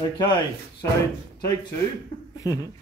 Okay, so take two. um,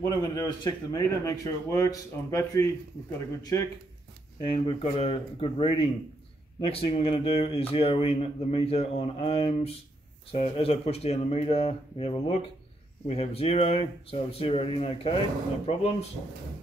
what I'm going to do is check the meter, make sure it works. On battery, we've got a good check and we've got a good reading. Next thing we're going to do is zero in the meter on ohms. So as I push down the meter, we have a look. We have zero, so I've zeroed in okay, no problems.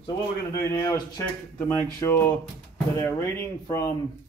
So what we're going to do now is check to make sure that our reading from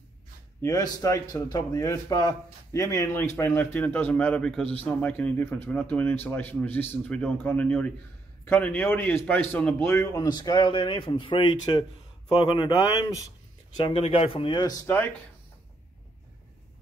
the earth stake to the top of the earth bar. The MEN link's been left in, it doesn't matter because it's not making any difference. We're not doing insulation resistance, we're doing continuity. Continuity is based on the blue on the scale down here from 3 to 500 ohms. So I'm going to go from the earth stake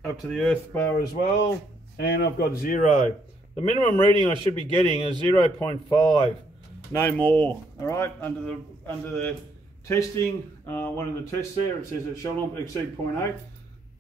up to the earth bar as well, and I've got zero. The minimum reading I should be getting is 0.5, no more. All right, under the under the testing, uh, one of the tests there, it says it shall not exceed 0.8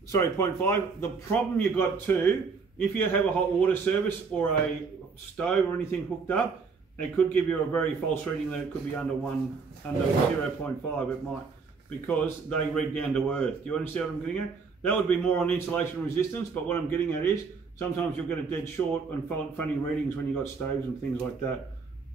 sorry, 0.5. The problem you got too, if you have a hot water service or a stove or anything hooked up, it could give you a very false reading that it could be under one, under 0.5 it might, because they read down to earth. Do you understand what I'm getting at? That would be more on insulation resistance, but what I'm getting at is, sometimes you'll get a dead short and funny readings when you've got stoves and things like that,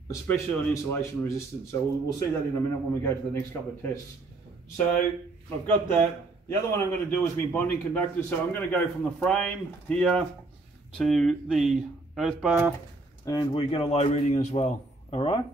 especially on insulation resistance. So we'll, we'll see that in a minute when we go to the next couple of tests. So I've got that. The other one I'm going to do is my bonding conductor. So I'm going to go from the frame here to the earth bar and we get a low reading as well. All right.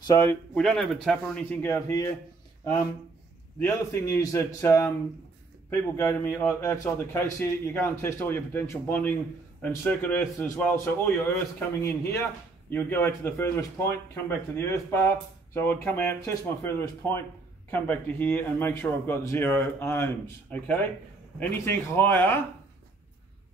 So we don't have a tap or anything out here. Um, the other thing is that um, people go to me oh, outside the case here, you go and test all your potential bonding and circuit earths as well. So all your earth coming in here, you would go out to the furthest point, come back to the earth bar. So I'd come out, test my furthest point, come back to here and make sure I've got zero ohms, okay? Anything higher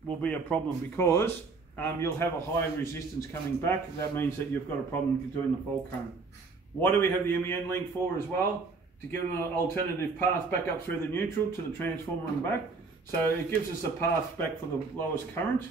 will be a problem because um, you'll have a high resistance coming back. That means that you've got a problem doing the fault current. Why do we have the MEN link for as well? To give an alternative path back up through the neutral to the transformer and back. So it gives us a path back for the lowest current.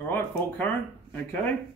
All right, fault current, okay?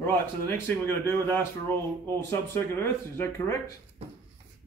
All right, so the next thing we're going to do is ask for all, all sub-circuit earths, is that correct?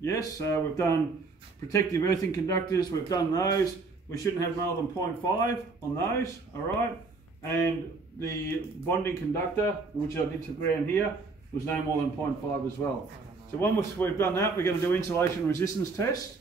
Yes, uh, we've done protective earthing conductors, we've done those. We shouldn't have more than 0.5 on those, all right? And the bonding conductor, which I did to ground here, was no more than 0.5 as well. So once we've done that, we're going to do insulation resistance test.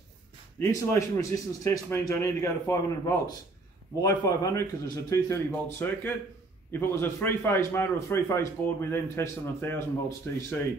The insulation resistance test means I need to go to 500 volts. Why 500? Because it's a 230 volt circuit. If it was a three phase motor or three phase board, we then test on 1000 volts DC.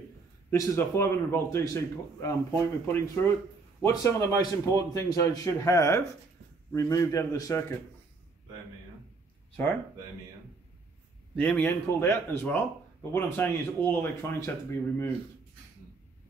This is a 500 volt DC um, point we're putting through it. What's some of the most important things I should have removed out of the circuit? The MEN. Sorry? The MEN. The MEN pulled out as well. But what I'm saying is all electronics have to be removed.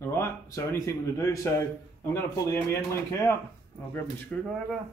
All right, so anything we're gonna do. So I'm going to pull the MEN link out. I'll grab my screwdriver.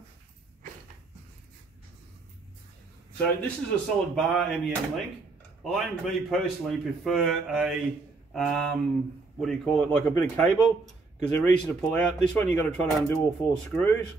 So this is a solid bar MEN link. I, me personally, prefer a um, what do you call it, like a bit of cable, because they're easy to pull out. This one you've got to try to undo all four screws.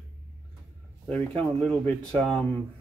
They become a little bit, um,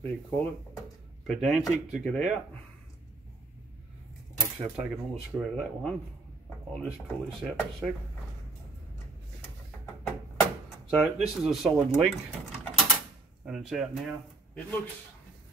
what do you call it, pedantic to get out. Actually, I've taken all the screw out of that one. I'll just pull this out for a sec. So this is a solid link, and it's out now. It looks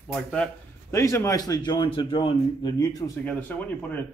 like that. These are mostly joined to join the neutrals together. So when you put a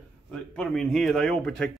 put them in here, they all protect